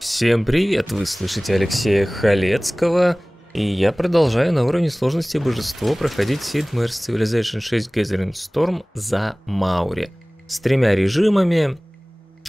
Всем привет! Вы слышите Алексея Халецкого, и я продолжаю на уровне сложности божество проходить Sid Meier's Civilization 6 Gathering Storm за Маури. С тремя режимами,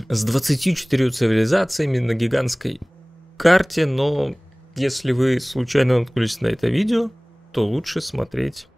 с 24 цивилизациями на гигантской карте, но если вы случайно наткнулись на это видео, то лучше смотреть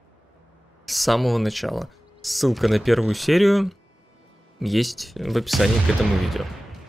с самого начала. Ссылка на первую серию есть в описании к этому видео.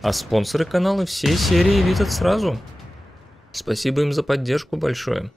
А спонсоры канала все серии видят сразу. Спасибо им за поддержку большое.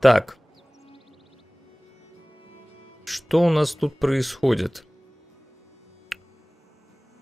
Так. Что у нас тут происходит?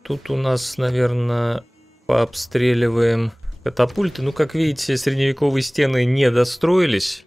Тут у нас, наверное, пообстреливаем катапульты. Ну, как видите, средневековые стены не достроились,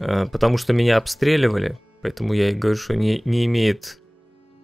э, потому что меня обстреливали. Поэтому я и говорю, что не, не имеет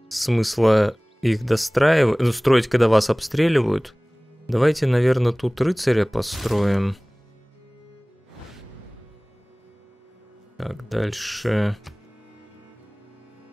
смысла их достраивать, ну, строить, когда вас обстреливают. Давайте, наверное, тут рыцаря построим. Так, дальше...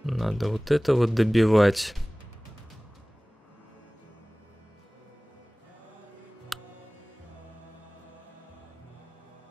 Надо вот это вот добивать.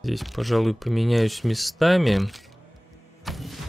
Здесь, пожалуй, поменяюсь местами.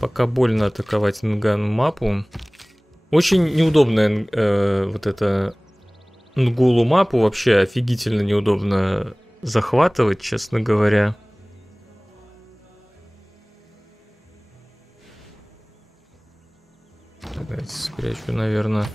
Пока больно атаковать Нган мапу. Очень неудобная э, вот эта Нгулу мапу вообще офигительно неудобно захватывать, честно говоря. Давайте спрячу, наверное,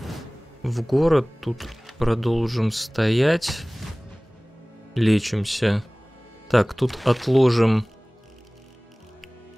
в город. Тут продолжим стоять. Лечимся. Так, тут отложим...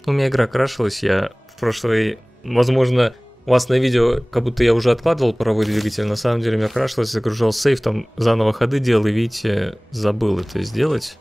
У меня игра крашилась, я в прошлой... Возможно, у вас на видео, как будто я уже откладывал паровой двигатель, на самом деле у меня крашилось, загружал сейф, там заново ходы делал, и видите, забыл это сделать.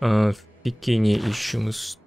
А, в Пекине ищем... Из...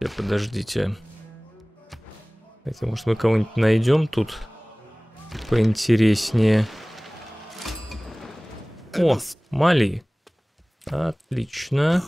Я, подождите. Хотя, может, мы кого-нибудь найдем тут поинтереснее. О, Мали. Отлично.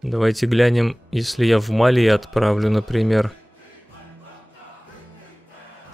Давайте глянем, если я в Мали отправлю, например.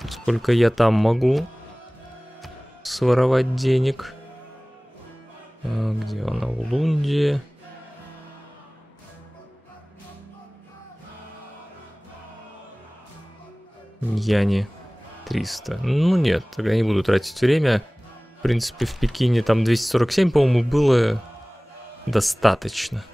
Сколько я там могу своровать денег. А, где она? В Лунде. Яни 300. Ну нет, тогда не буду тратить время. В принципе, в Пекине там 247, по-моему, было достаточно.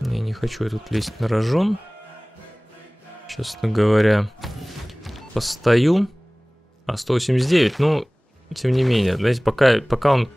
Я не хочу я тут лезть на рожон. Честно говоря, постою. А, 189, ну, тем не менее, знаете, пока, пока он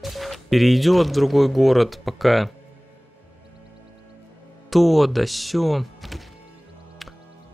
перейдет в другой город, пока то, да все.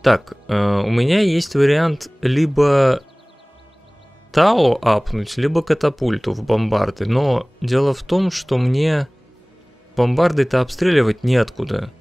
Так, э, у меня есть вариант либо Тао апнуть, либо катапульту в бомбарды. Но дело в том, что мне бомбарды-то обстреливать неоткуда.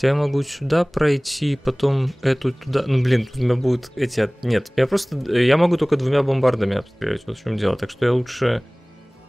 Я могу сюда пройти, потом эту туда. Ну, блин, тут у меня будут эти... Нет, я просто... Я могу только двумя бомбардами обстреливать, вот в чем дело. Так что я лучше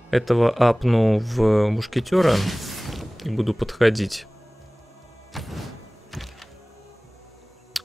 этого апну в мушкетера и буду подходить.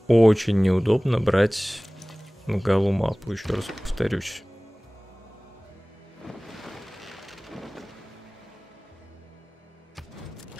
Очень неудобно брать ну, галу мапу, еще раз повторюсь.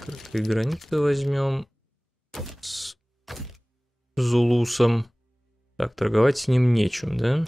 Открытые границы возьмем с Зулусом. Так, торговать с ним нечем, да?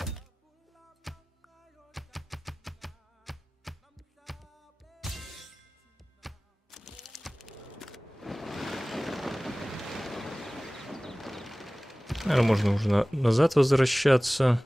Наверное, можно уже на назад возвращаться.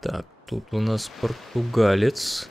Так, тут у нас португалец.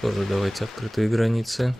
Тоже давайте открытые границы.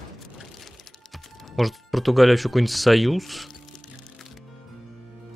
Может, Португалия еще какой-нибудь союз?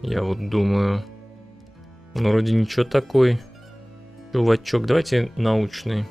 Я вот думаю. Он вроде ничего такой. Чувачок, давайте научный.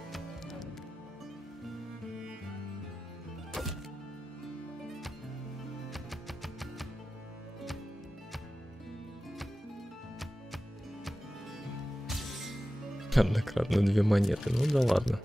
две монеты. Ну да ладно.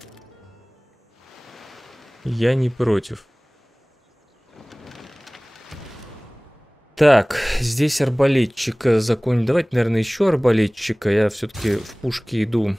Я не против. Так, здесь арбалетчика закончили. Давайте, наверное, еще арбалетчика. Я все-таки в пушке иду.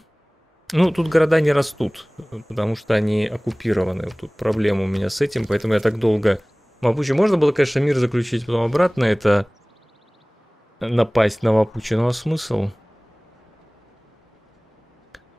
Ну, тут города не растут, потому что они оккупированы. Тут проблема у меня с этим, поэтому я так долго... Мапучи можно было, конечно, мир заключить, потом обратно это напасть на Мапучи, но а смысл?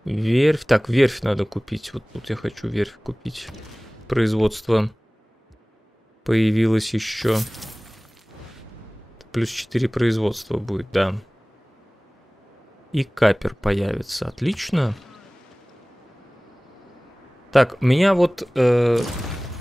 Верфь. Так, верфь надо купить. Вот тут я хочу верфь купить. Производство появилось еще. Плюс 4 производства будет, да. И капер появится. Отлично. Так, меня вот... Э,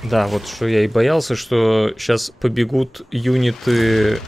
да, вот что я и боялся, что сейчас побегут юниты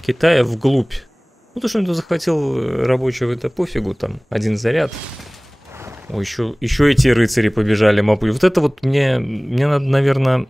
Китая вглубь. Ну, то, что он захватил рабочего, это пофигу, там, один заряд. О, еще, еще эти рыцари побежали мапы. Вот это вот мне, мне надо, наверное,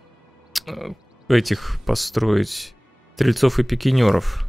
э, этих построить. Стрельцов и пикинеров.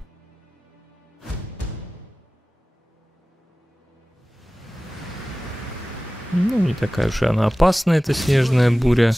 Ну, не такая уж и она опасная, эта снежная буря.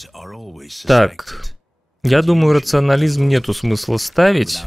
Так, я думаю, рационализм нету смысла ставить.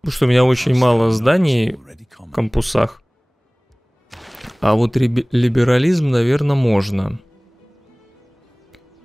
Потому что у меня очень мало зданий в кампусах. А вот либерализм, наверное, можно.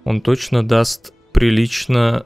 Он точно даст прилично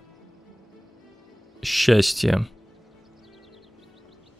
счастья.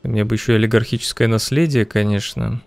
Мне бы еще и олигархическое наследие, конечно.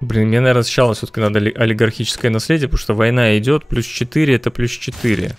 Блин, мне, наверное, сначала все-таки надо олигархическое наследие, потому что война идет, плюс 4 это плюс 4.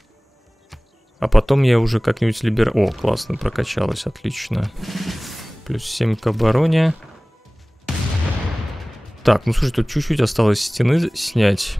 А потом я уже как-нибудь либер... О, классно, прокачалось, отлично. Плюс 7 к обороне. Так, ну слушай, тут чуть-чуть осталось стены снять.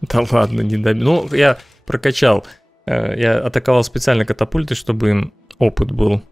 Да ладно, не добил. Ну, я прокачал. Э, я атаковал специально катапульты, чтобы им опыт был.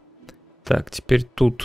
Так, теперь тут...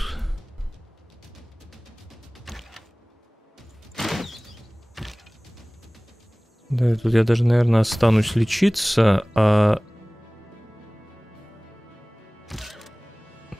Да, тут я даже, наверное, останусь лечиться, а...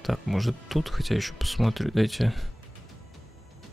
Так, может тут, хотя еще посмотрю, дайте...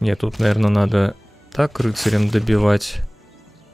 Нет, тут, наверное, надо так рыцарем добивать.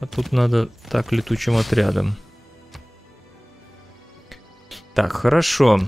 А тут надо так летучим отрядом. Так, хорошо.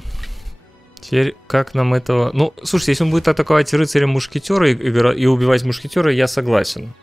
Теперь как нам этого... Ну, слушайте, если он будет атаковать рыцарем мушкетера и, и, и убивать мушкетера, я согласен.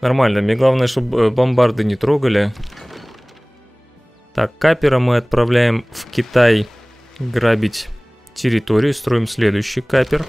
Нормально. Мне главное, чтобы э, бомбарды не трогали. Так, капера мы отправляем в Китай грабить территорию. Строим следующий капер.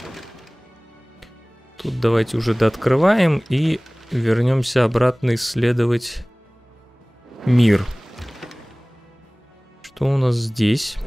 Тут давайте уже дооткрываем и вернемся обратно исследовать мир. Что у нас здесь?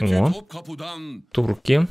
О, турки.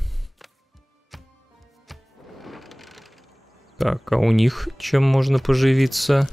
Так, а у них чем можно поживиться?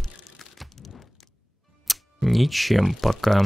Ничем пока.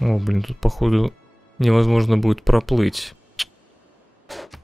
О, блин, тут походу невозможно будет проплыть.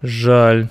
Жаль.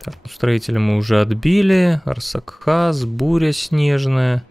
Так, ну, строителя мы уже отбили. Арсакхаз, буря снежная.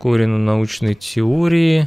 Ускорено научной теории.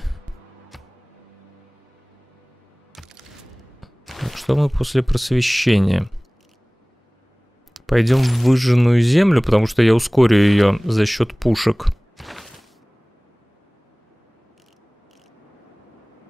Так, что мы после просвещения? Пойдем в выжженную землю, потому что я ускорю ее за счет пушек.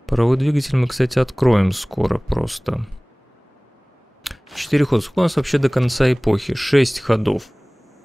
Паровой двигатель мы, кстати, откроем скоро просто. 4 хода. Сколько у нас вообще до конца эпохи? 6 ходов.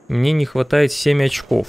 Мне не хватает 7 очков.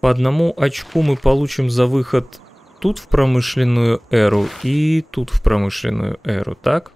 По одному очку мы получим за выход тут в промышленную эру и тут в промышленную эру, так?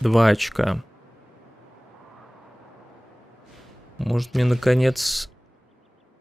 2 очка. Может мне наконец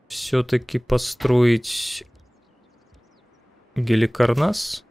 все-таки построить геликарнас?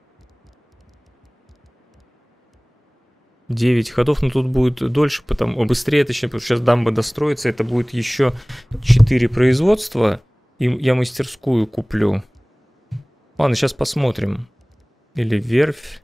9 ходов, но тут будет дольше, потому быстрее, точнее, потому что сейчас дамба достроится, это будет еще 4 производства, и я мастерскую куплю. Ладно, сейчас посмотрим. Или верфь.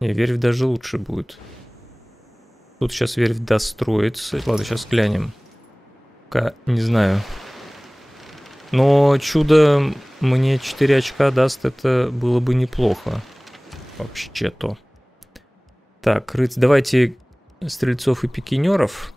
Не, верфь даже лучше будет. Тут сейчас верфь достроится. Ладно, сейчас глянем. Пока не знаю. Но чудо мне 4 очка даст, это было бы неплохо. Вообще-то. Так, рыц... давайте стрельцов и пикинеров.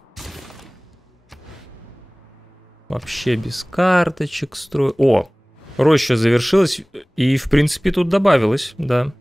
Вообще без карточек строю. О, роща завершилась, и в принципе тут добавилось, да.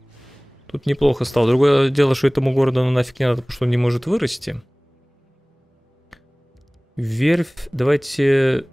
Тут неплохо стало. Другое дело, что этому городу ну, нафиг не надо, потому что он не может вырасти. Верфь, давайте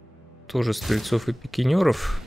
тоже стрельцов и пикинеров.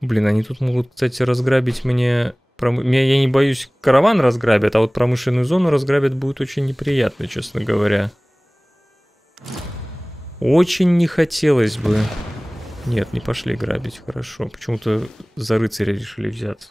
Блин, они тут могут, кстати, разграбить мне... Пром... Я не боюсь, караван разграбят, а вот промышленную зону разграбят будет очень неприятно, честно говоря. Очень не хотелось бы. Нет, не пошли грабить, хорошо. Почему-то за рыцаря решили взяться.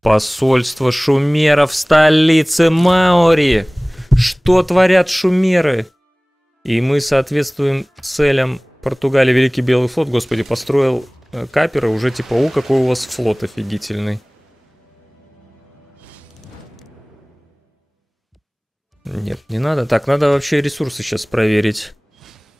Посольство шумеров в столице Маори. Что творят шумеры? И мы соответствуем целям Португалии. Великий Белый флот, господи, построил каперы. Уже типа, у какой у вас флот офигительный. Нет, не надо. Так, надо вообще ресурсы сейчас проверить.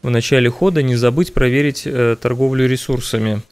В начале хода не забыть проверить э, торговлю ресурсами.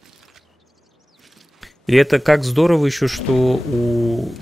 И это как здорово еще, что у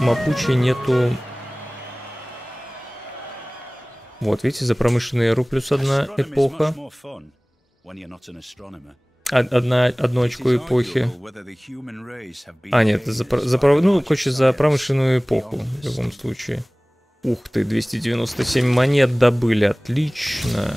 Мапучи нету... Вот, видите, за промышленный эру плюс одна эпоха. Одна, одно очко эпохи. А, нет, за, за, ну, короче, за промышленную эпоху, в любом случае. Ух ты, 297 монет добыли, отлично.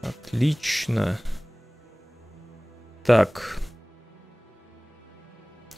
Отлично. Так,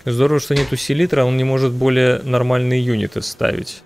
Здорово, что нет селитра, он не может более нормальные юниты ставить.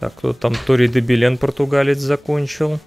Так, кто там Тори де Белен, португалец, закончил.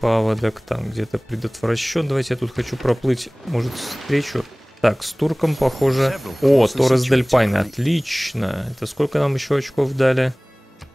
Паводок там где-то предотвращен. Давайте я тут хочу проплыть, может, встречу. Так, с турком, похоже... О, Торрес Дель отлично. Это сколько нам еще очков дали?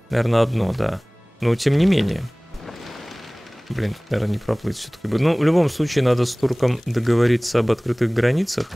Наверное, одно, да. Но тем не менее. Блин, тут, наверное, не проплыть все-таки бы. Ну, в любом случае, надо с турком договориться об открытых границах.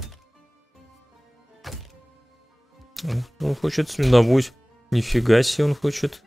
Он хочет слюновуть. Нифига себе он хочет.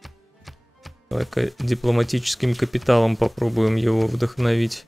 Давай-ка дипломатическим капиталом попробуем его вдохновить.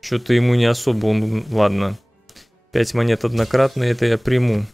Что-то ему не особо, он... Ладно. 5 монет однократные, это я приму.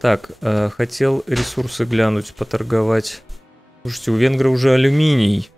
Так, э, хотел ресурсы глянуть, поторговать. Слушайте, у венгра уже алюминий.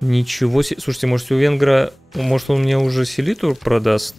Ничего себе. Слушайте, может у венгра... Может он мне уже селиту продаст?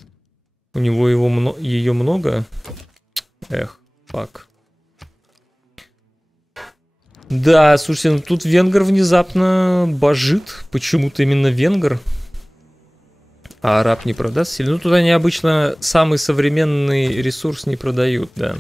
У него его мно... ее много? Эх, фак. Да, слушайте, ну тут венгр внезапно божит. Почему-то именно венгр. А араб не продаст сильно. Ну, тут они обычно самый современный ресурс не продают, да.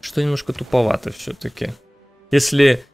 Что немножко туповато все-таки. Если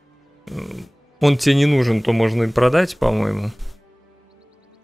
он тебе не нужен, то можно и продать, по-моему.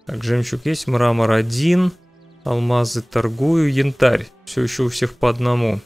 Так, жемчуг есть, мрамор один, алмазы торгую, янтарь. Все еще у всех по одному.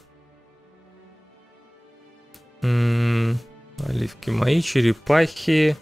Оливки мои, черепахи.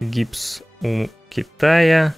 Гипс у Китая.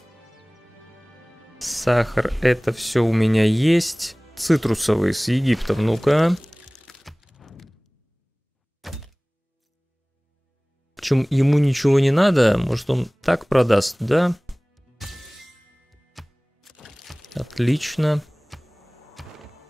Сахар, это все у меня есть. Цитрусовые с Египтом, ну-ка. Причем ему ничего не надо, может он так продаст, да? Отлично.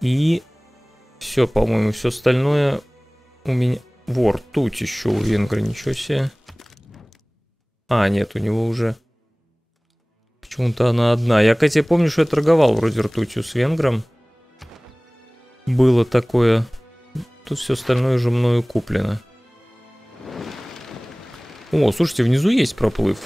И все, по-моему, все остальное у меня... Вор, тут еще у венгра, ничего себе. А, нет, у него уже... Почему-то она одна. Я, кстати, помню, что я торговал вроде ртутью с венгром. Было такое. Тут все остальное уже мною куплено. О, слушайте, внизу есть проплыв.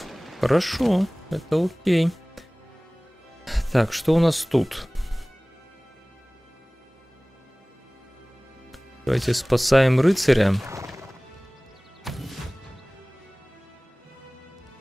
Хорошо, это окей. Так, что у нас тут? Давайте спасаем рыцаря.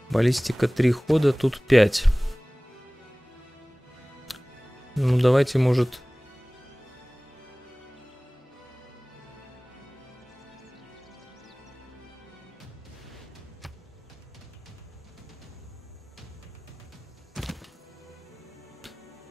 Баллистика 3 хода, тут 5. Ну, давайте, может,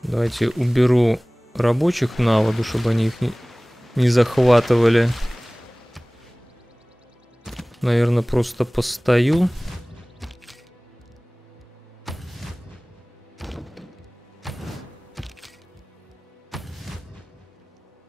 Давайте уберу рабочих на воду, чтобы они их не, не захватывали. Наверное, просто постою.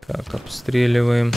Так, обстреливаем.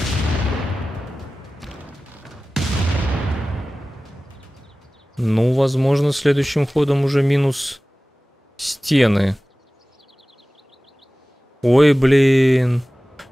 Ну, возможно, следующим ходом уже минус стены. Ой, блин.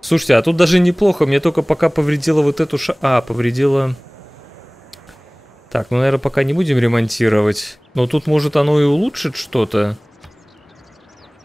Слушайте, а тут даже неплохо. Мне только пока повредила вот эту ша... А, повредила... Так, ну, наверное, пока не будем ремонтировать. Но тут, может, оно и улучшит что-то.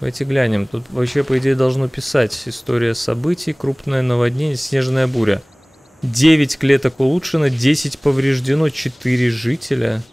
Давайте глянем. Тут вообще, по идее, должно писать. История событий, крупное наводнение, снежная буря. 9 клеток улучшено, 10 повреждено, 4 жителя.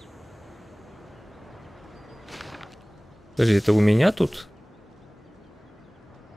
Подожди, это у меня тут?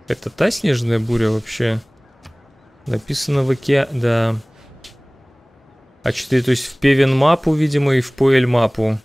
Это та снежная буря вообще? Написано в океане, да. А 4, то есть в Певен мапу, видимо, и в Пуэль мапу.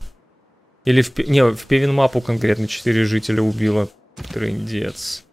Или в... Не, в Певен мапу конкретно 4 жителя убило. Трындец.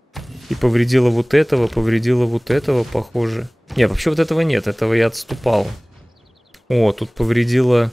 И повредила вот этого, повредила вот этого, похоже. Не, вообще вот этого нет, этого я отступал. О, тут повредила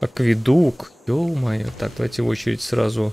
акведук. Ё-моё. Так, давайте в очередь сразу.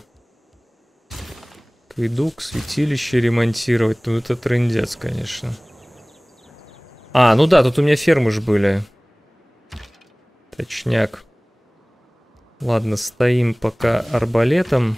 Акведук, святилище ремонтировать. Ну это трындец, конечно. А, ну да, тут у меня фермы же были. Точняк. Ладно, стоим пока арбалетом.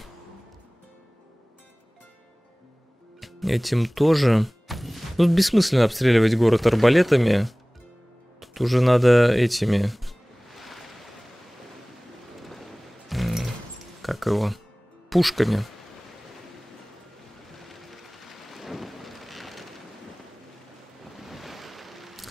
Этим тоже. Тут бессмысленно обстреливать город арбалетами. Тут уже надо этими... Как его? Пушками.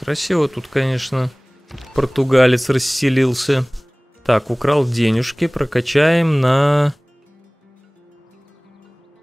Красиво тут, конечно, португалец расселился. Так, украл денежки, прокачаем на...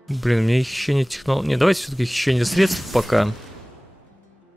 Блин, меня хищение технологий... Не, давайте все-таки хищение средств пока.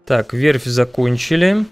Так, верфь закончили.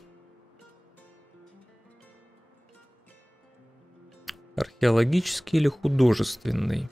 Археологический или художественный?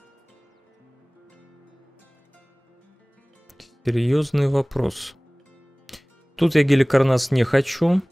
Серьезный вопрос. Тут я геликарнас не хочу.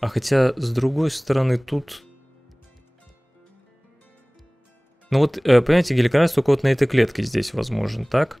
А хотя, с другой стороны, тут ну вот, э, понимаете, геликоназ только вот на этой клетке здесь возможен, так?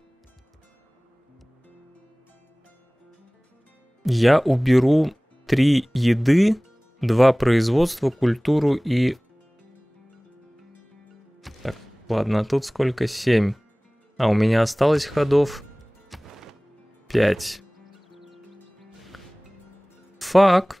Я уберу три еды, два производства, культуру и... Так, ладно, а тут сколько? Семь. А, у меня осталось ходов пять. Фак.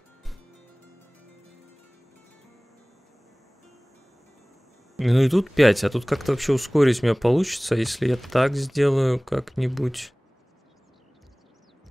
Ну и тут 5, а тут как-то вообще ускорить меня получится, если я так сделаю как-нибудь.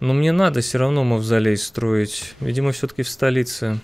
Но мне надо все равно мавзолей строить. Видимо, все-таки в столице.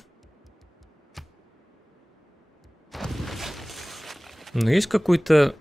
Но есть какой-то...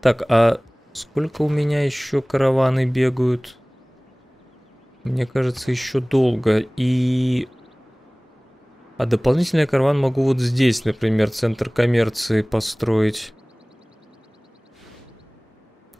Так, а сколько у меня еще караваны бегают? Мне кажется, еще долго. И а дополнительный караван могу вот здесь, например, центр коммерции построить.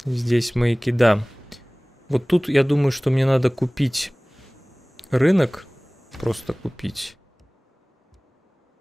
Здесь маяки, да. Вот тут я думаю, что мне надо купить рынок. Просто купить.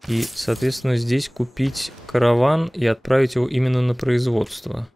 И, соответственно, здесь купить караван и отправить его именно на производство.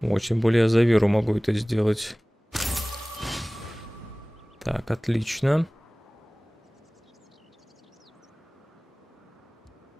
Очень более за веру могу это сделать. Так, отлично.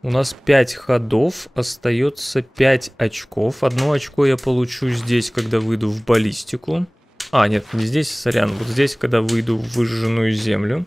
У нас 5 ходов, остается 5 очков. Одно очко я получу здесь, когда выйду в баллистику. А, нет, не здесь, сорян, вот здесь, когда выйду в выжженную землю.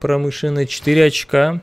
Промышленная 4 очка.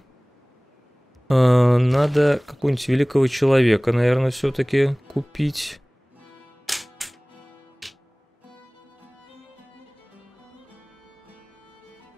Э, надо какого-нибудь великого человека, наверное, все-таки купить.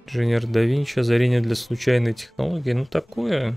Инженер да Винчи, озарение для случайной технологии. Ну, такое.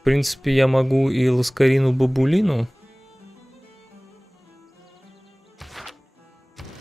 В принципе, я могу и Ласкарину Бабулину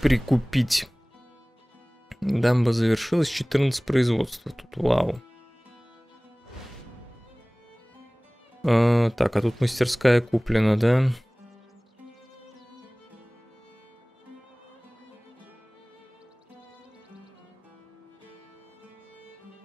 прикупить. Дамба завершилась, 14 производства тут, вау. А, так, а тут мастерская куплена, да?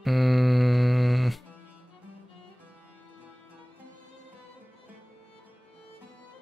М,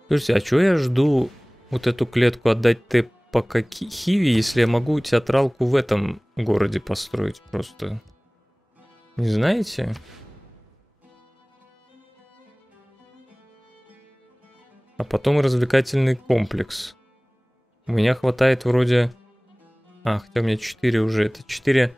Слушайте, а чё я жду вот эту клетку отдать Т по каки- Хиви, если я могу театралку в этом городе построить просто? Не знаете? А потом развлекательный комплекс. У меня хватает вроде... А, хотя у меня 4 уже. Это 4...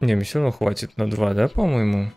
Не, мне все равно хватит на 2, да, по-моему?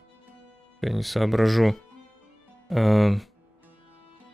Я не соображу. Э,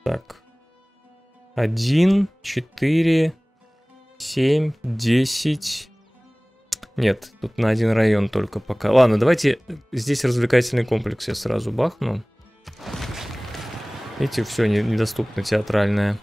так. 1, 4, 7, 10... Нет, тут на один район только пока. Ладно, давайте здесь развлекательный комплекс я сразу бахну. Видите, все не, недоступно театральное.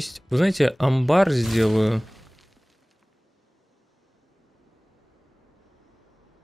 10. Вы знаете, амбар сделаю.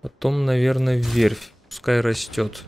Потом, наверное, верфь. Пускай растет.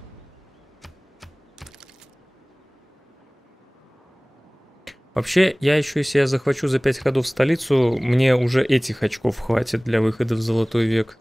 Вообще, я еще, если я захвачу за 5 ходов столицу, мне уже этих очков хватит для выхода в золотой век.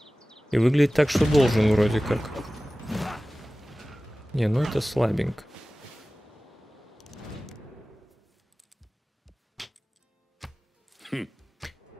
И выглядит так, что должен вроде как. Не, ну это слабенько.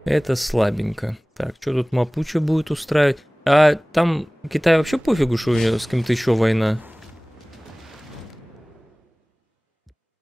Это слабенько. Так, что тут Мапуча будет устраивать? А там Китай вообще пофигу, что у него с кем-то еще война.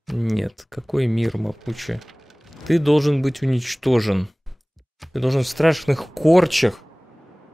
Нет, какой мир, Мапуче? Ты должен быть уничтожен. Ты должен в страшных корчах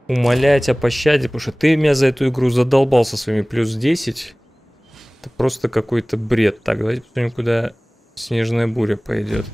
умолять о пощаде, потому что ты меня за эту игру задолбал со своими плюс 10. Это просто какой-то бред. Так, давайте посмотрим, куда снежная буря пойдет.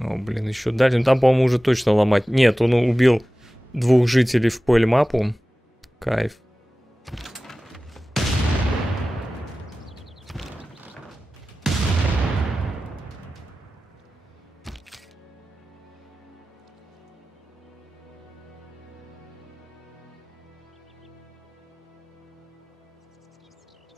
О, блин, еще дальше. Там, по-моему, уже точно ломать. Нет, он убил двух жителей в поле-мапу. Кайф.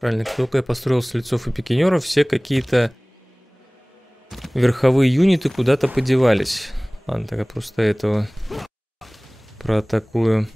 Правильно, только я построил стрельцов и пикинеров, все какие-то верховые юниты куда-то подевались. Ладно, так я просто этого проатакую.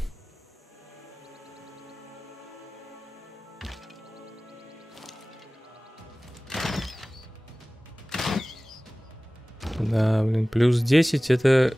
Да, блин, плюс 10 это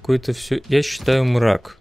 какой-то все, я считаю, мрак.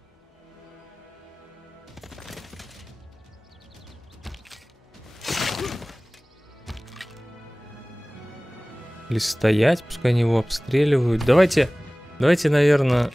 Или стоять, пускай они его обстреливают. Давайте, давайте, наверное,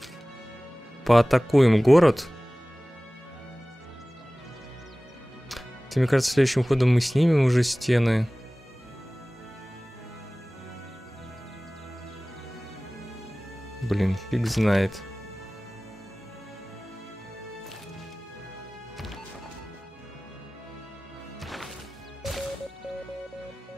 поатакуем город. Хотя, мне кажется, следующим ходом мы снимем уже стены. Блин, фиг знает.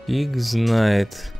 Фиг знает.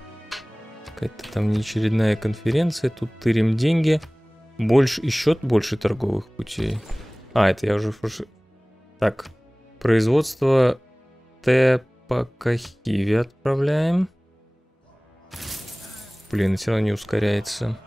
Какая-то там неочередная конференция. Тут тырим деньги. Больше, еще больше торговых путей. А, это я уже... Так, производство Т по Кахиве отправляем. Блин, все равно не ускоряется.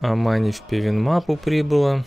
Амани в Певенмапу прибыла.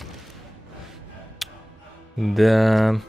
Да.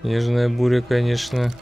Снежная буря, конечно.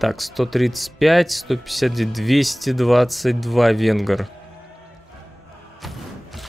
Так, 135, 150, 222 венгр.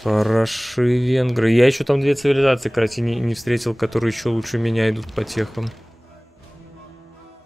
Хороши венгры. Я еще там две цивилизации, кстати, не, не встретил, которые еще лучше меня идут по техам.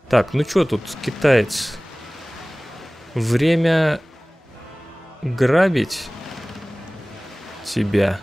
Так, ну что тут, китаец? Время грабить тебя,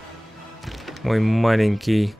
мой маленький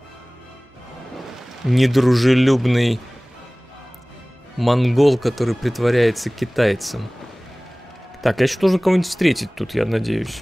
недружелюбный монгол, который притворяется китайцем. Так, я еще должен кого-нибудь встретить тут, я надеюсь.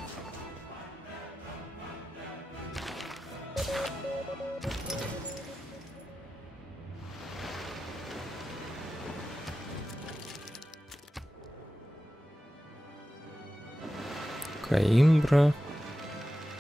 Каимбра.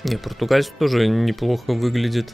Не, португальский тоже неплохо выглядит.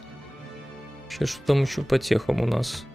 Сейчас что там еще по техам у нас?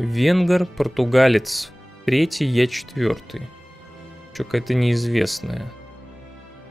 Венгер, португалец. Третий, я четвертый. Что какая-то неизвестная.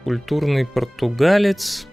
Культурный португалец.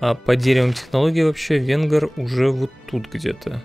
А по деревам технологии вообще венгер уже вот тут где-то.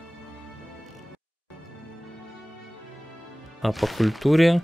А по культуре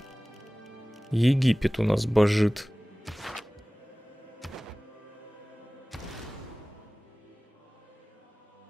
Египет у нас божит.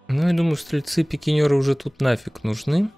Ну, я думаю, стрельцы-пикинеры уже тут нафиг нужны.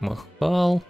Махал.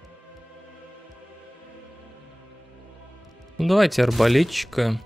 Ну, давайте арбалетчика.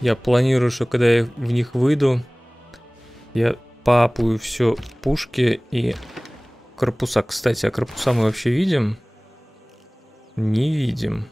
Я планирую, что когда я в них выйду, я папую все пушки и корпуса. Кстати, а корпуса мы вообще видим? Не видим.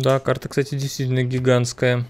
Да, карта, кстати, действительно гигантская.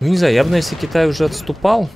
Ну, не знаю, явно, если Китай уже отступал,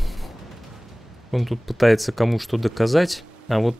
он тут пытается кому что доказать, а вот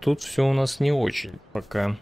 тут все у нас не очень пока.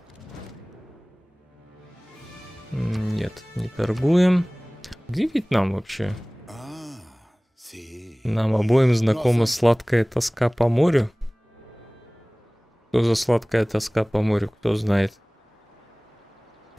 Нет, не торгуем. Где Вьетнам вообще? Нам обоим знакома сладкая тоска по морю. Что за сладкая тоска по морю, кто знает.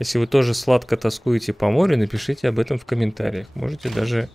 Если вы тоже сладко тоскуете по морю, напишите об этом в комментариях. Можете даже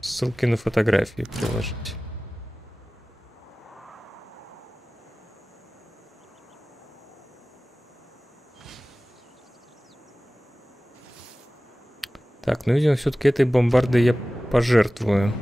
ссылки на фотографии приложить. Так, ну, видимо, все-таки этой бомбардой я пожертвую.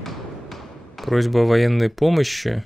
Просьба о военной помощи.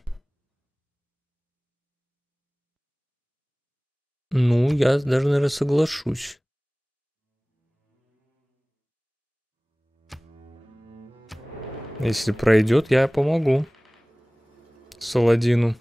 Ну, я даже, наверное, соглашусь. Если пройдет, я помогу. Саладину.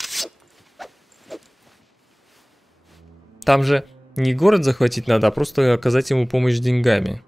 Там же не город захватить надо, а просто оказать ему помощь деньгами.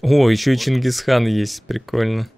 О, еще и Чингисхан есть, прикольно.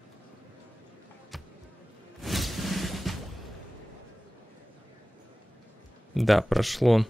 Да, прошло.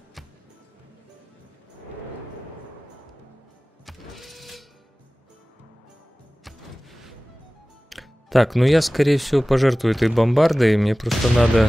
Так, ну я, скорее всего, пожертвую этой бомбардой. Мне просто надо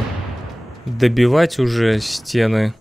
добивать уже стены.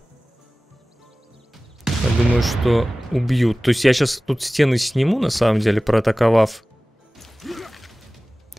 Я думаю, что убьют. То есть я сейчас тут стены сниму, на самом деле, проатаковав.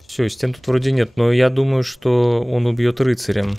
Все, стен тут вроде нет, но я думаю, что он убьет рыцарем.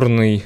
Упорный.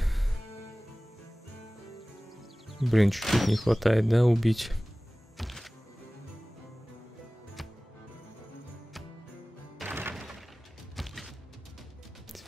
Блин, чуть-чуть не хватает, да, убить?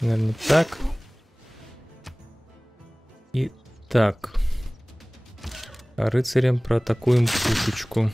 Наверное, так. И так. А рыцарем проатакуем пушечку.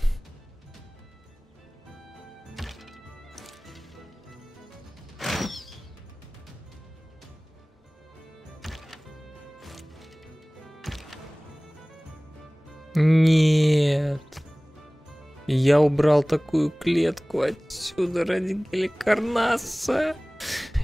Я убрал такую клетку отсюда ради Геликарнаса.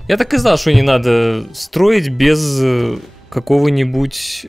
Я так и знал, что не надо строить без э, какого-нибудь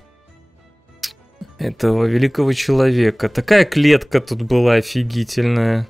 этого великого человека. Такая клетка тут была офигительная.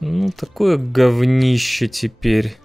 Ну, такое говнище теперь.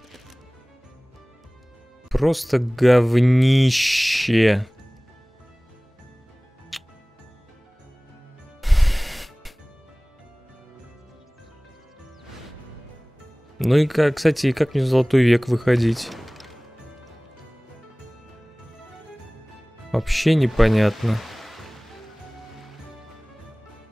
Просто говнище. Ну и как, кстати, как мне в золотой век выходить? Вообще непонятно.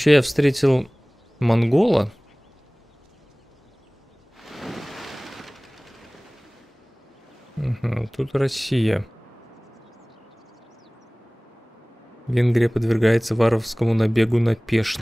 Вообще я встретил монгола. Угу, тут Россия. Венгрия подвергается варовскому набегу на Пешт.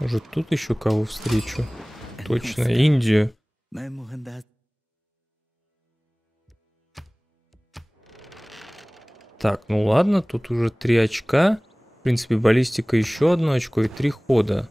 Может тут еще кого встречу? Точно, Индию. Так, ну ладно, тут уже три очка. В принципе, баллистика еще одно очко и три хода.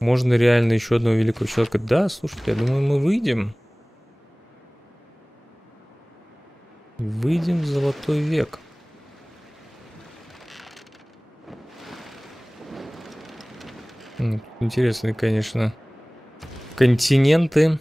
Можно реально еще одного великого человека. Да, слушайте, я думаю, мы выйдем. Выйдем в золотой век. Интересные, конечно, континенты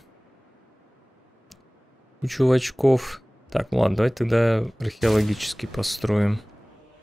у чувачков. Так, ну ладно, давайте тогда археологически построим.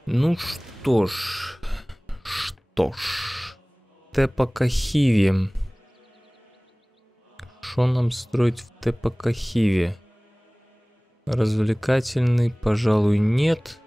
Ну что ж, что ж. Тепакахиве. Что нам строить в Тепакахиве? Развлекательный, пожалуй, нет.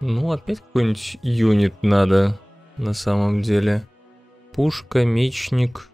Ну, опять какой-нибудь юнит надо на самом деле. Пушка, мечник.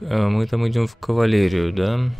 Мы там идем в кавалерию, да?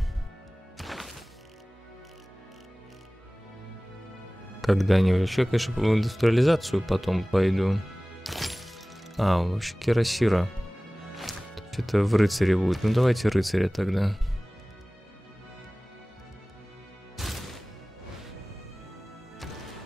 Когда-нибудь. Вообще, конечно, в индустриализацию потом пойду. А, вообще кирасира. Это в рыцаре будет. Ну, давайте рыцаря тогда.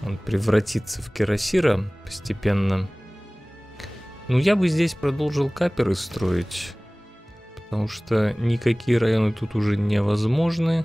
Он превратится в кирасира постепенно. Ну, я бы здесь продолжил каперы строить потому что никакие районы тут уже невозможны.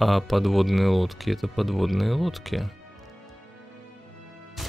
А подводные лодки это подводные лодки.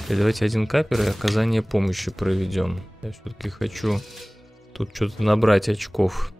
И давайте один капер и оказание помощи проведем. Я все-таки хочу тут что-то набрать очков.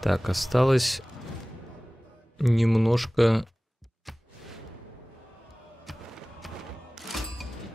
Так, осталось немножко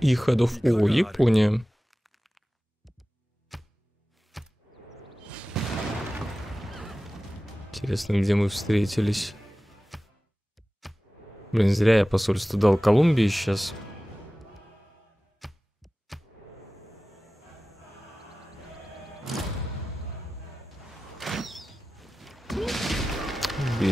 и ходов. О, Япония. Интересно, где мы встретились. Блин, зря я посольство дал Колумбии сейчас.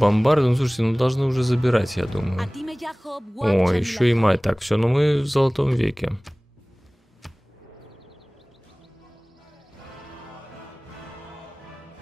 Бомбарды, ну слушайте, ну должны уже забирать, я думаю. О, еще и май. Так, все, ну мы в золотом веке.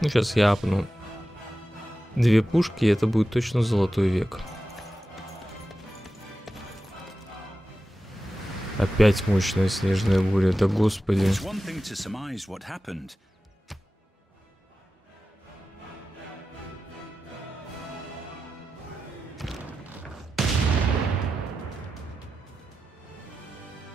Ну, сейчас я апну две пушки, и это будет точно золотой век. Опять мощная снежная буря, да господи.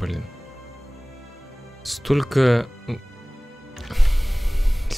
Блин. Столько...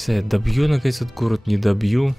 Не добью наконец этот город, не добью.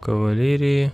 Кавалерии.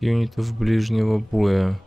Юнитов ближнего боя.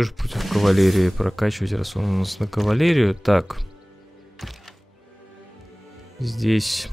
Что же против кавалерии прокачивать, раз он у нас на кавалерию? Так. Здесь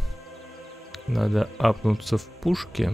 надо апнуться в пушке.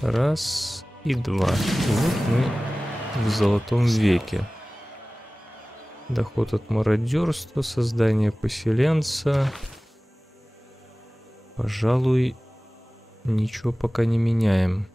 Раз и два. Вот мы в золотом веке. Доход от мародерства, создание поселенца. Пожалуй, ничего пока не меняем.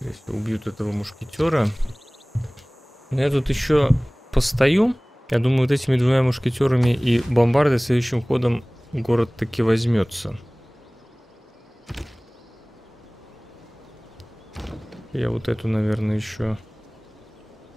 Если убьют этого мушкетера. Но я тут еще постою. Я думаю, вот этими двумя мушкетерами и бомбардой следующим ходом город таки возьмется. Я вот эту, наверное, еще...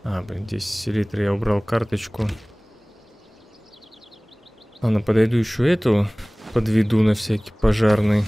А, блин, 10 селитр я убрал карточку. Ладно, подойду еще эту, подведу на всякий пожарный.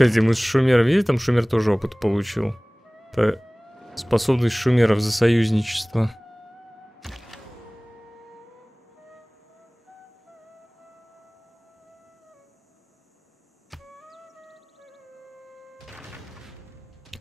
Кстати, мы с Шумером, видели, там Шумер тоже опыт получил. Это способность Шумеров за союзничество.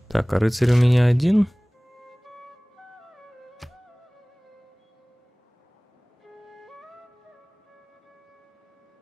Так, а рыцарь у меня один.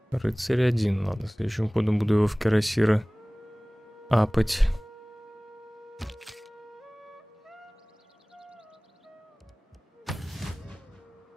Рыцарь один. Ладно, следующим ходом буду его в Карасира апать.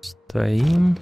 Стоим.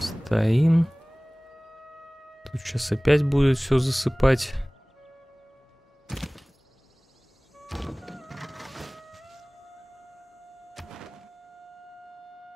Стоим. Тут сейчас опять будет все засыпать.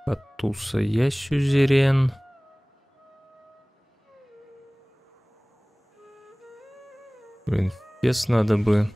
Патуса я сюзерен. Блин, фес надо бы.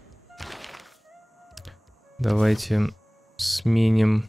Давайте сменим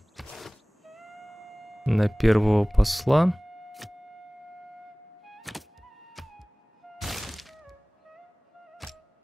на первого посла.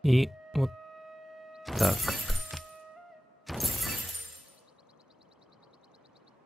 И вот так.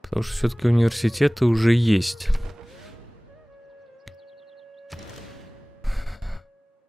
Потому что все-таки университеты уже есть.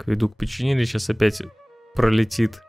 Акведук починили, сейчас опять пролетит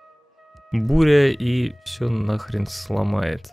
буря и все нахрен сломает.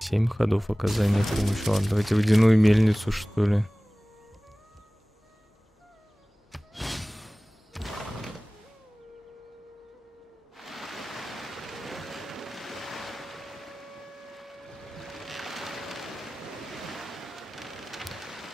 Семь ходов оказания помощи. Ладно, давайте водяную мельницу, что ли.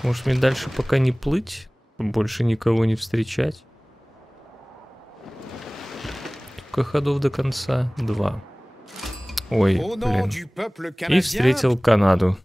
Может мне дальше пока не плыть? Больше никого не встречать? Только ходов до конца два. Ой, блин. И встретил Канаду.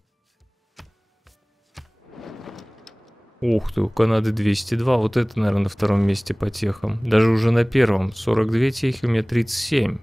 Ух ты, у Канады 202. Вот это, наверное, на втором месте по техам. Даже уже на первом. 42 техи, у меня 37.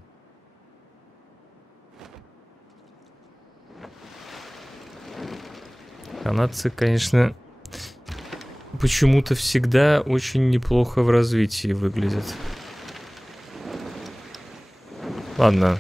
Канадцы, конечно, почему-то всегда очень неплохо в развитии выглядят. Ладно.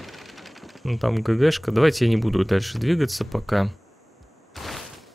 Ну там ГГшка. Давайте я не буду дальше двигаться пока.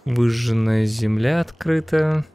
Выжженная земля открыта.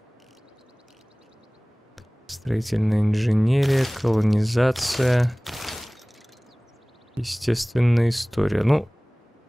Строительная инженерия, колонизация, естественная история. Ну,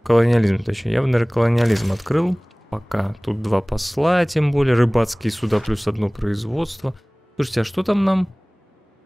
колониализм, точнее. Я бы, наверное, колониализм открыл. Пока. Тут два посла, тем более рыбацкие суда плюс одно производство. Слушайте, а что там нам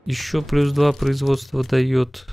еще плюс два производства дает?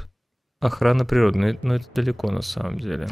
Охрана природы. Но это, но это далеко на самом деле.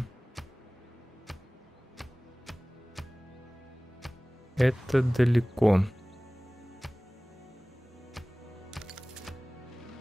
Это далеко.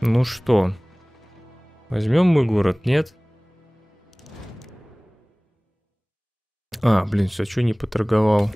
Ну что? Возьмем мы город, нет? А, блин, все, что не поторговал?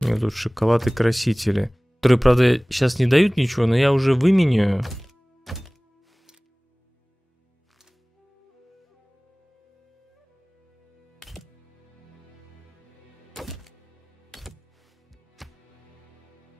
Меня тут шоколад и красители. Которые, правда, сейчас не дают ничего, но я уже выменяю.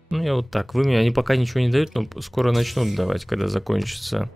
Ну, я вот так выменяю. Они пока ничего не дают, но скоро начнут давать, когда закончится.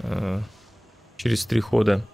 Э, через три хода.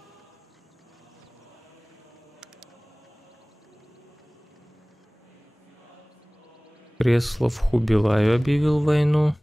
Креслов Хубилаю объявил войну.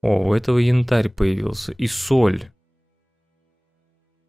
О, у этого янтарь появился. И соль.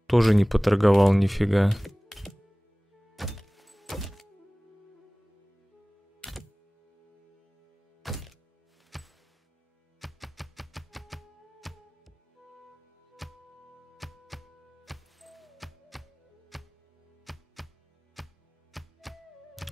Тоже не поторговал нифига.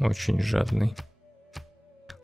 Очень жадный.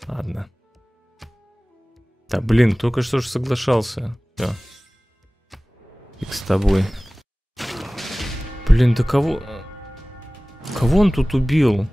Ладно. Да блин, только что же соглашался. Все. Фиг с тобой. Блин, да кого... Кого он тут убил?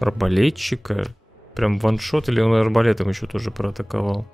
Арбалетчика? Прям ваншот или он арбалетом еще тоже проатаковал?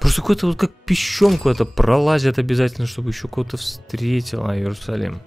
Просто какой-то вот как пищенку это пролазит обязательно, чтобы еще кого-то встретил. А, Иерусалим.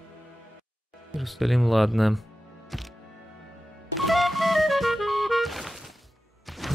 Иерусалим, ладно.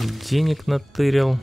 Денег натырил.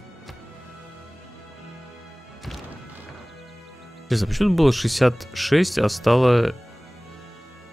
Интересно, почему было 66, а стало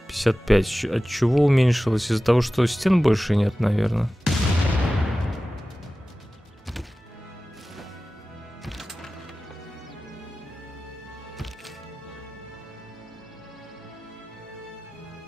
55? От чего уменьшилось? Из-за того, что стен больше нет, наверное.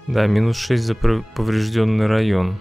Да, минус 6 за поврежденный район.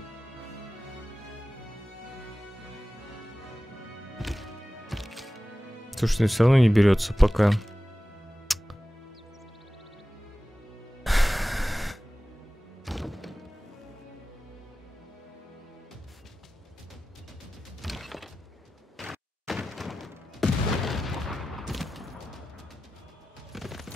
Слушай, все равно не берется пока.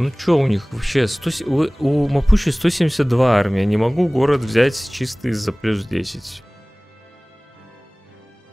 Ну что у них вообще? 100, у, у Мапучи 172 армия. Не могу город взять чисто из-за плюс 10.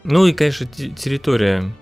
Ну и, конечно, территория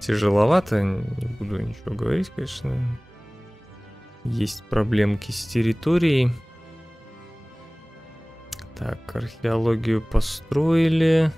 тяжеловато. Не буду ничего говорить, конечно. Есть проблемки с территорией. Так, археологию построили.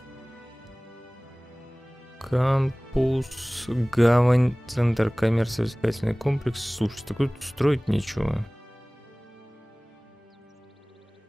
Кампус, гавань, центр развлекательный комплекс. Слушай, так тут строить нечего.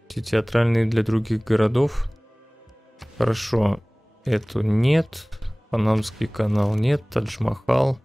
Эти театральные для других городов. Хорошо. Эту нет. Панамский канал нет. Тадж-Махал.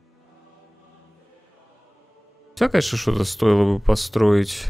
Хотя, конечно, что-то стоило бы построить.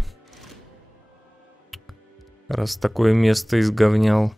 Раз такое место изговнял.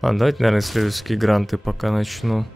А, давайте, наверное, исследовательские гранты пока начну.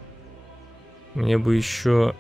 Мне бы еще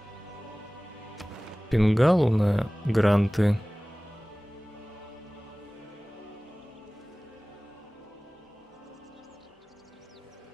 пингалу на гранты.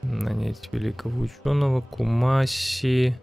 Нанять великого ученого Кумаси.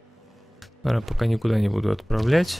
Наверное, пока никуда не буду отправлять.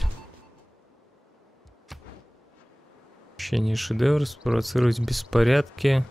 Ощущение шедевр, спровоцировать беспорядки.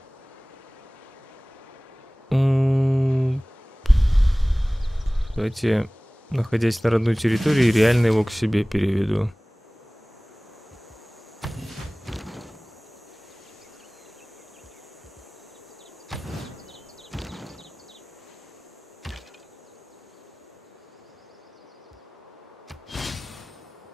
Давайте, находясь на родной территории, реально его к себе переведу.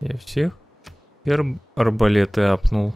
Я всех арбалеты апнул.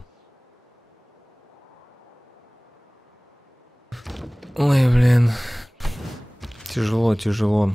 Ой, блин. Тяжело, тяжело.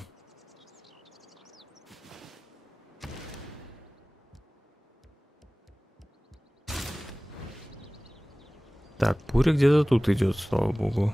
Так, пуря где-то тут идет, слава богу.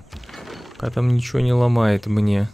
Пока там ничего не ломает мне.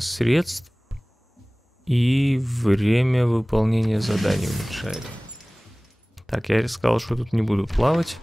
Увеличение средств и время выполнения заданий уменьшает. Так, я сказал, что тут не буду плавать.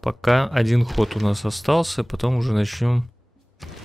Пока один ход у нас остался, потом уже начнем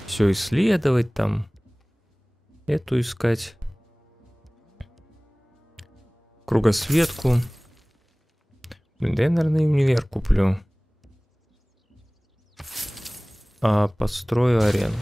все исследовать там. Эту искать. Кругосветку. Блин, да я, наверное, универ куплю. А построю арену.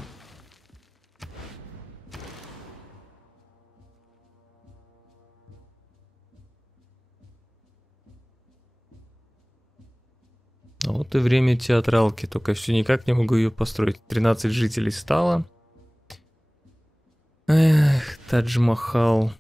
Вот и время театралки, только все никак не могу ее построить. 13 жителей стало. Эх, Тадж-Махал.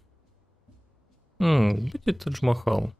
Будет Тадж-Махал.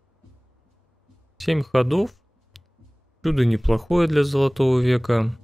7 ходов. Чудо неплохое для золотого века.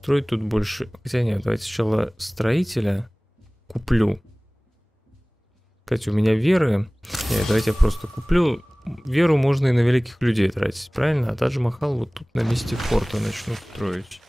Строить тут больше... Хотя нет, давайте сначала строителя куплю. Кстати, у меня веры... Нет, давайте я просто куплю веру можно и на великих людей тратить, правильно? А Тадж Махал вот тут на месте форта начну строить.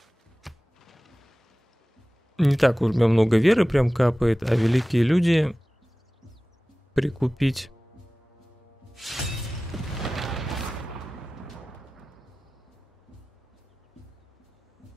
Не так у меня много веры прям капает, а великие люди прикупить.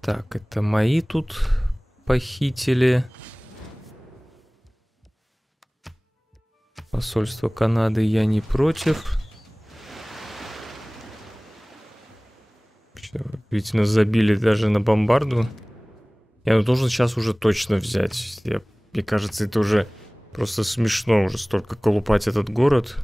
Так, это мои тут похитили. Посольство Канады я не против. Ведь нас забили даже на бомбарду. Я должен сейчас уже точно взять. Я, мне кажется, это уже просто смешно уже столько колупать этот город.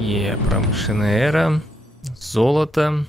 Е, промышленная эра. Золото.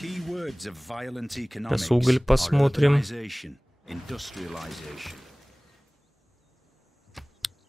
Сейчас уголь посмотрим.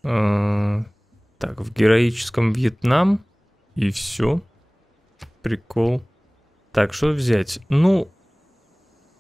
А, так, в героическом Вьетнам. И все. Прикол. Так, что взять? Ну,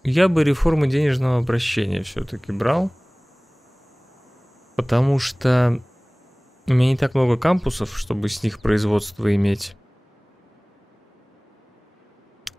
я бы реформу денежного обращения все-таки брал. Потому что у меня не так много кампусов, чтобы с них производство иметь.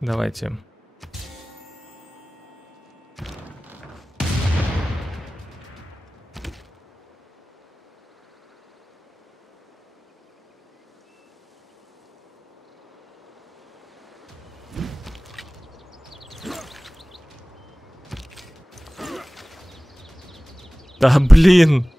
Давайте. Да блин!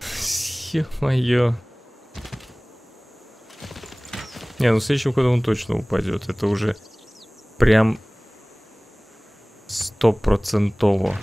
Ё-моё. Не, ну следующим ходом он точно упадет. Это уже прям стопроцентово.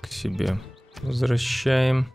К себе возвращаем.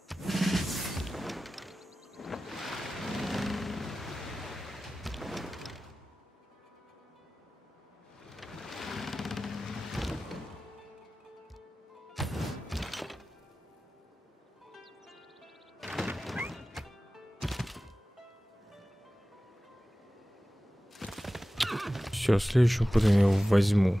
Все, следующую ходу я его возьму.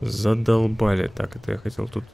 Задолбали. Так, это я хотел тут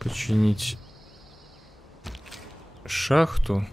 починить шахту.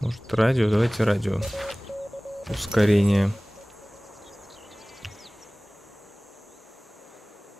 Может радио? Давайте радио. Ускорение.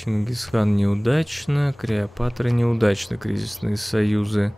Чингисхан неудачно, Клеопатра неудачно, кризисные союзы.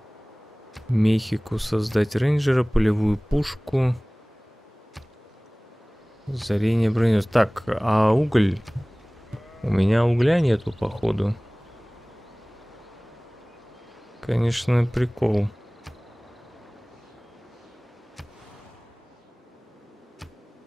Мехико создать рейнджера, полевую пушку. Зарение бронез. Так, а уголь? У меня угля нету, походу. Конечно, прикол.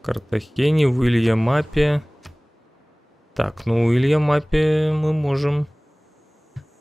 Картахене, в Илья-Мапе. Так, ну Илья Мапе мы можем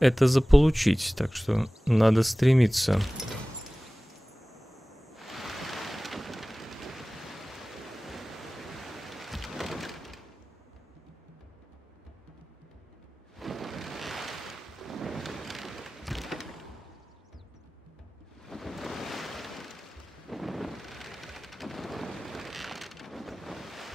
это заполучить, так что надо стремиться.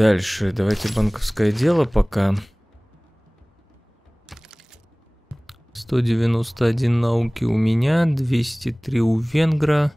Дальше, давайте банковское дело пока. 191 науки у меня, 203 у венгра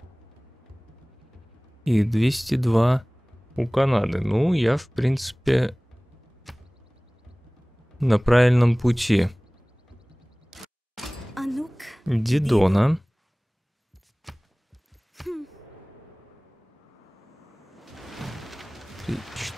и 202 у Канады. Ну, я, в принципе, на правильном пути. Дидона.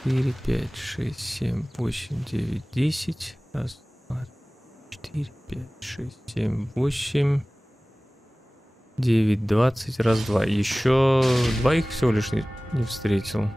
4, 5, 6, 7, 8, 9, 10. Раз, два, 4, 5, 6, 7, 8, 9, 20. Раз, два. Еще двоих всего лишь не, не встретил.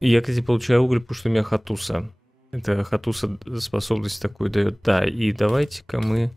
Я, кстати, получаю уголь, потому что у меня хатуса. Это хатуса способность такую дает. Да, и давайте-ка мы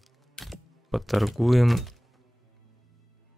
поторгуем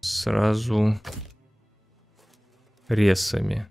сразу ресами.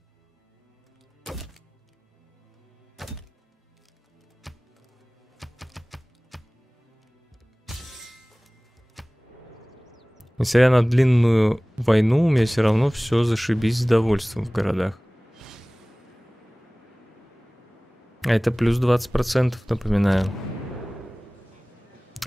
Несмотря на длинную войну, у меня все равно все зашибись с довольством в городах. А это плюс 20%, напоминаю.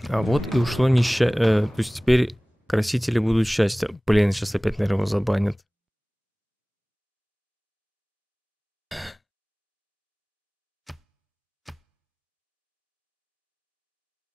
А вот и ушло несчастье. Э, то есть теперь красители будут счастья. Блин, сейчас опять, наверное, его забанят.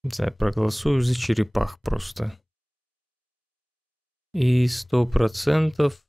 Не знаю, проголосую за черепах просто. И сто процентов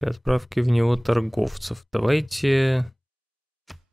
отправки в него торговцев. Давайте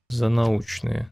за научные.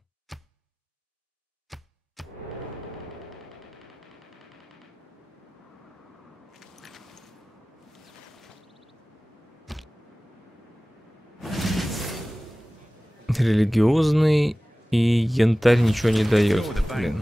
Религиозный и янтарь ничего не дает. Блин.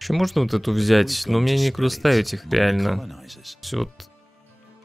Еще можно вот эту взять, но мне некуда ставить их реально. Все вот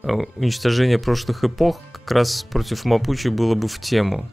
а, уничтожение прошлых эпох как раз против Мапучи было бы в тему.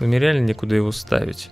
Но мне реально некуда его ставить.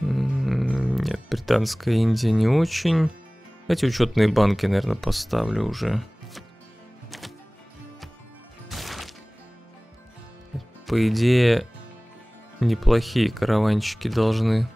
Нет, британская Индия не очень. Эти учетные банки, наверное, поставлю уже. По идее, неплохие караванчики должны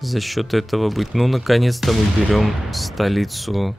за счет этого быть. Ну, наконец-то мы берем столицу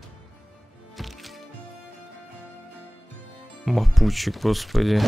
Мапучи, господи.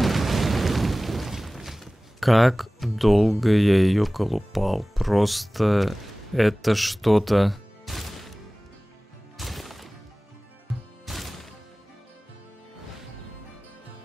Как долго я ее колупал. Просто это что-то...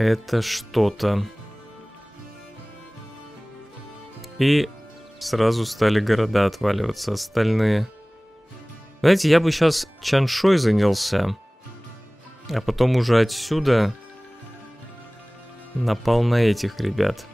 Это что-то. И сразу стали города отваливаться, остальные. Знаете, я бы сейчас Чаншой занялся, а потом уже отсюда напал на этих ребят.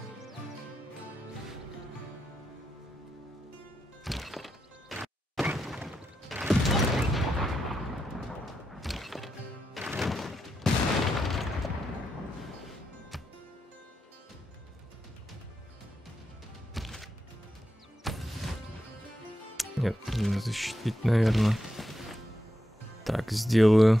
Сделаю.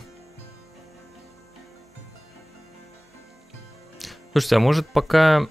Слушайте, а может пока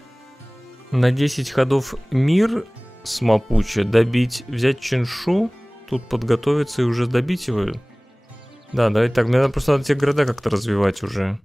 на 10 ходов мир с Мапуче добить, взять Чиншу, тут подготовиться и уже добить его? Да, давайте так, мне надо просто надо те города как-то развивать уже.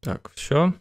Так, все.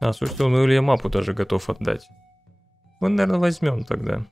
А, слушайте, он Илья мапу даже готов отдать. Мы, наверное, возьмем тогда.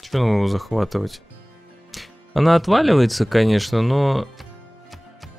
Че нам его захватывать? Она отваливается, конечно, но...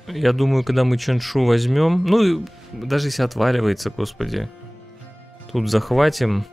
Я думаю, когда мы Чаншу возьмем... Ну, даже если отваливается, господи. Тут захватим.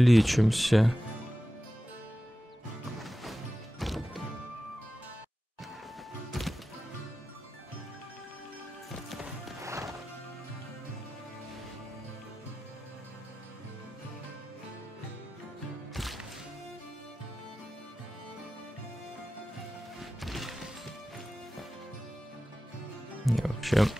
Так, тут лечимся.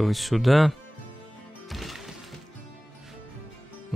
этого сюда.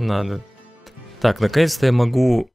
Надо. Так, наконец-то я могу,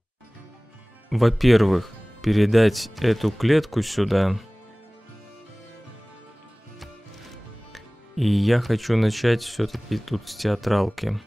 во-первых, передать эту клетку сюда. И я хочу начать все-таки тут с театралки.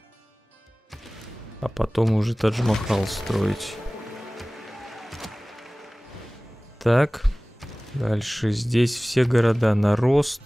А потом уже Тадж-Махал строить. Так. Дальше здесь все города на рост.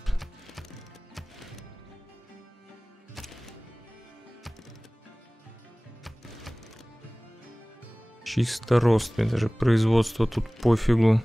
Чисто рост, мне даже производство тут пофигу.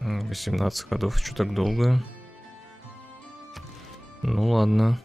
Восемнадцать ходов, что так долго? Ну ладно.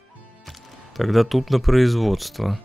Тогда тут на производство.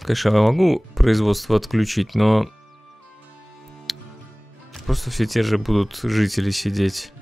Конечно, я могу производство отключить, но Просто все те же будут жители сидеть.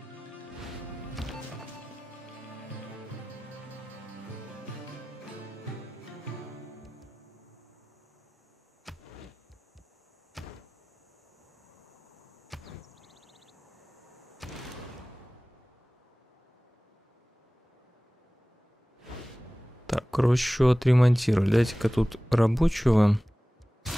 Так, рощу отремонтировали. Дайте-ка тут рабочего.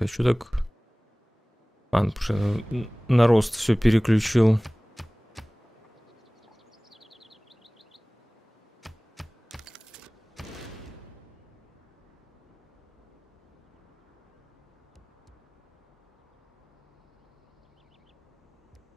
А что так а, ну, потому что на рост все переключил.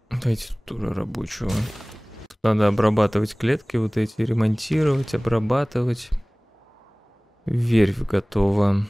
Давайте тоже рабочего. Тут надо обрабатывать клетки вот эти, ремонтировать, обрабатывать. Верфь готова.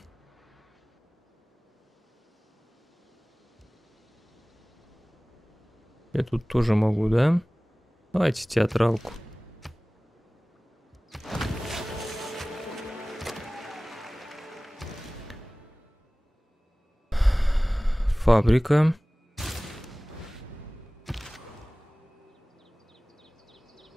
Я тут тоже могу, да? Давайте театралку. Фабрика.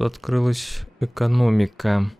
Что открылась экономика.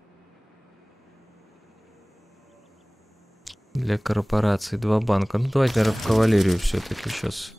Для корпораций два банка. Ну давайте, наверное, в кавалерию все-таки сейчас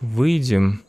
выйдем.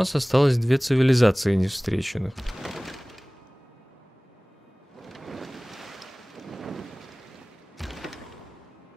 Нас осталось две цивилизации не встреченных.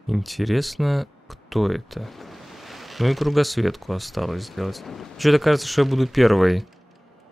Интересно, кто это? Ну и кругосветку осталось сделать. Что-то кажется, что я буду первой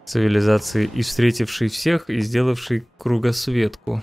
цивилизацией и встретившей всех, и сделавшей кругосветку.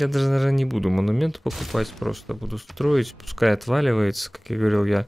Я даже, наверное, не буду монумент покупать, просто буду строить, пускай отваливается, как я говорил, я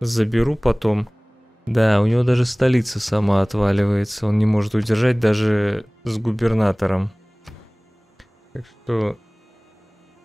заберу потом. Да, у него даже столица сама отваливается, он не может удержать даже с губернатором. Так что,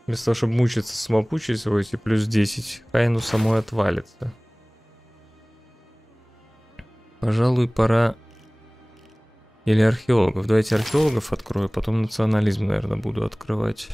вместо того, чтобы мучиться самопучивать, плюс 10, Хайну самой отвалится. Пожалуй, пора или археологов. Давайте археологов открою, потом национализм, наверное, буду открывать.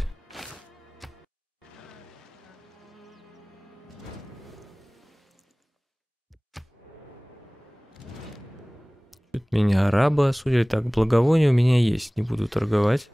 Чуть меня арабы осудили. Так, благовоние у меня есть, не буду торговать.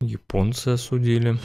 Японцы осудили.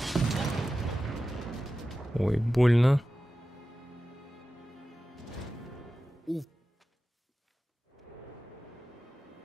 Ой, больно.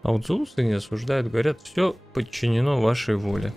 А вот зулусы не осуждают, говорят, все подчинено вашей воле.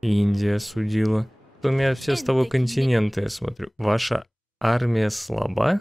Индия судила. У меня все с того континента, я смотрю. Ваша армия слаба?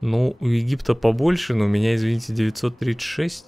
Ну, у Египта побольше, но у меня, извините, 936.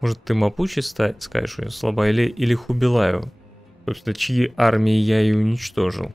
Может, ты Мапучи скажешь, что слаба, или, или Хубилаю? Собственно, чьи армии я и уничтожил.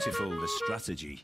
Beautiful the strategy,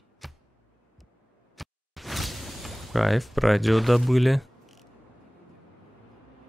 Кайф, радио добыли.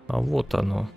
А вот оно.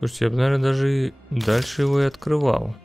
Слушайте, я бы, наверное, даже дальше его и открывал.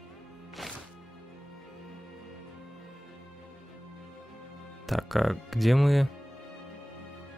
Так, а где мы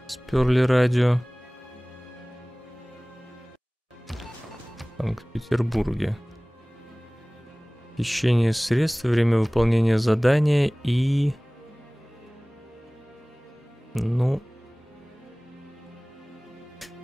сперли радио? Санкт-Петербурге. Хищение средств, время выполнения задания и... Ну... ну...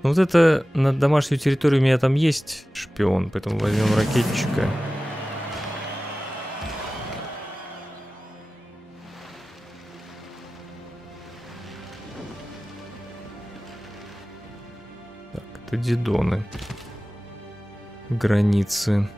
Вот это на домашнюю территорию у меня там есть шпион, поэтому возьмем ракетчика. Так, это дедоны. Границы.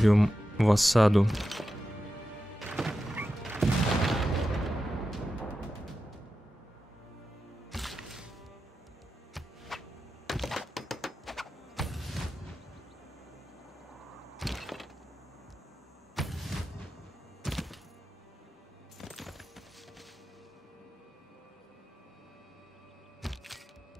Берем в осаду.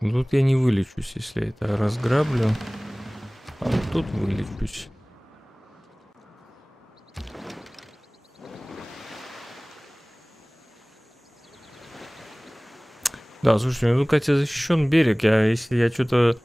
Ну тут я не вылечусь, если это разграблю. А вот тут вылечусь. Да, слушай, ну, Катя, защищен берег. Я, если я что-то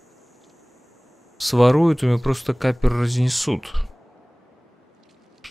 сворую, то меня просто капер разнесут.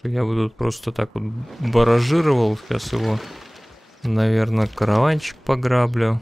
Я бы тут просто так вот баражировал. Сейчас его, наверное, караванчик пограблю.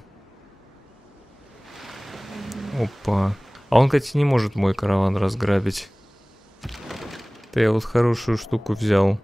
Опа. А он, кстати, не может мой караван разграбить. Это я вот хорошую штуку взял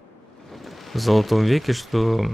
в золотом веке, что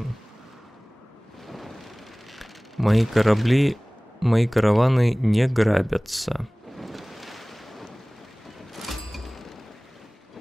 мои корабли, мои караваны не грабятся.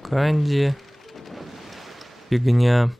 Канди. Фигня.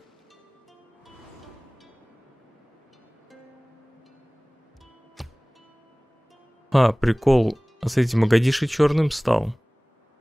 А, прикол. Смотрите, Магадиши черным стал.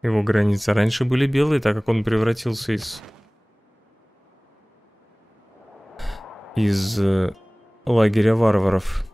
Его границы раньше были белые, так как он превратился из... Из э, лагеря варваров.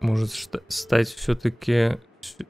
Может стать все-таки...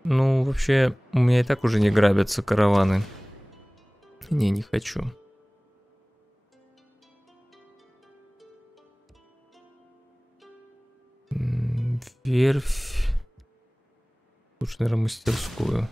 Ну, вообще, у меня и так уже не грабятся караваны. Не, не хочу. Верфь. Лучше, наверное, мастерскую.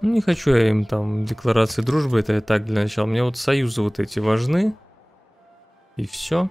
Ну, не хочу я им там декларации дружбы, это я так для начала. Мне вот союзы вот эти важны. И все.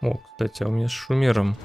О, кстати, а у меня с Шумером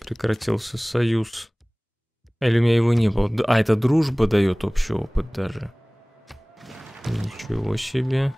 прекратился союз. Или у меня его не было? А, это дружба дает общий опыт даже. Ничего себе.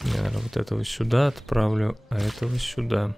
Я вот этого сюда отправлю, а этого сюда.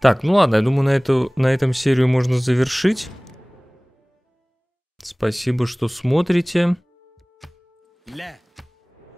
Так, ну ладно, я думаю, на, эту, на этом серию можно завершить. Спасибо, что смотрите.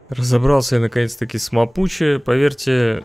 Разобрался я наконец-таки с Мапуче. Поверьте,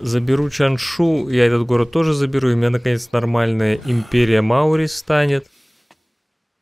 заберу Чаншу, я этот город тоже заберу, и у меня наконец нормальная империя Маури станет.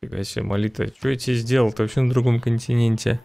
Фига себе, Молита, что я тебе сделал? Ты вообще на другом континенте.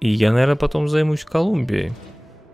И я, наверное, потом займусь Колумбией.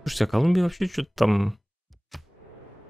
Слушайте, а Колумбия вообще что-то там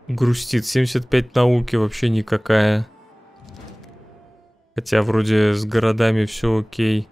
грустит. 75 науки вообще никакая. Хотя вроде с городами все окей.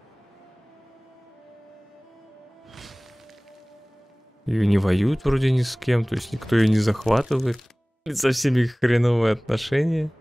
Ее не воюют вроде ни с кем, то есть никто ее не захватывает. И со всеми хреновые отношения.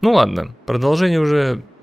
Ну ладно, продолжение уже